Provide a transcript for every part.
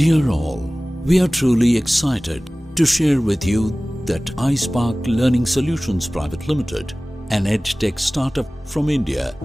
Dear all, we are truly excited to share with you that iSpark Learning Solutions Private Limited, an edtech startup from India,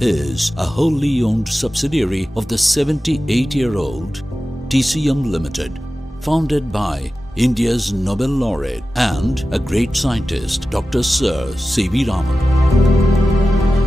is a wholly owned subsidiary of the 78-year-old TCM Limited, founded by India's Nobel laureate and a great scientist, Dr. Sir C.V. Raman.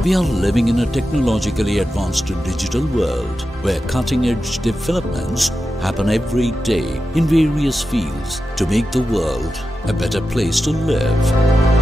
We are living in a technologically advanced digital world where cutting-edge developments happen every day in various fields to make the world a better place to live.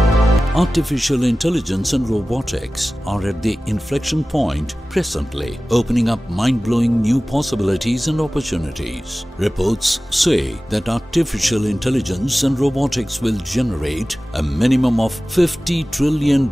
Artificial intelligence and robotics are at the inflection point presently, opening up mind-blowing new possibilities and opportunities. Reports say that artificial intelligence and robotics will generate a minimum of $50 trillion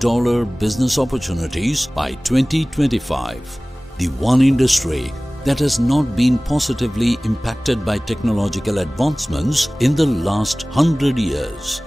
business opportunities by 2025. The one industry that has not been positively impacted by technological advancements in the last hundred years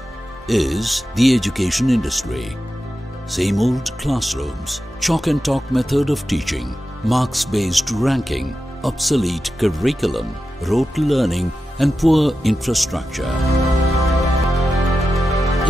is the education industry. Same old classrooms, chalk and talk method of teaching, marks-based ranking, obsolete curriculum, rote learning and poor infrastructure.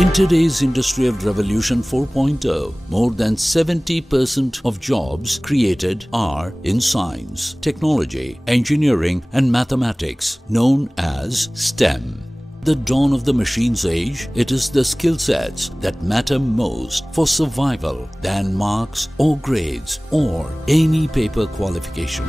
In today's Industrial Revolution 4.0, more than 70% of jobs created are in science, technology, engineering and mathematics, known as STEM the dawn of the machine's age, it is the skill sets that matter most for survival than marks or grades or any paper qualification.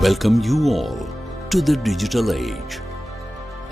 Welcome you all to the digital age.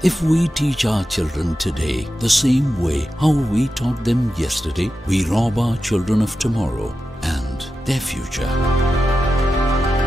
If we teach our children today the same way how we taught them yesterday, we rob our children of tomorrow and their future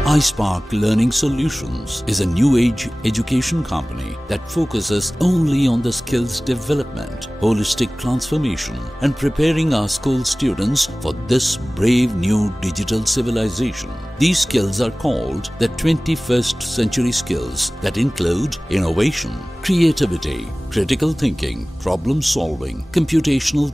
iSpark Learning Solutions is a new age education company that focuses only on the skills development, holistic transformation and preparing our school students for this brave new digital civilization. These skills are called the 21st century skills that include innovation, creativity, critical thinking, problem solving, computational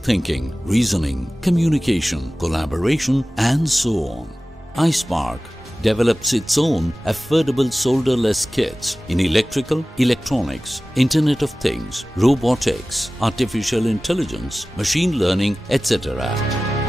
thinking, reasoning, communication, collaboration and so on. iSpark develops its own affordable solderless kits in electrical, electronics, Internet of Things, robotics, artificial intelligence, machine learning, etc.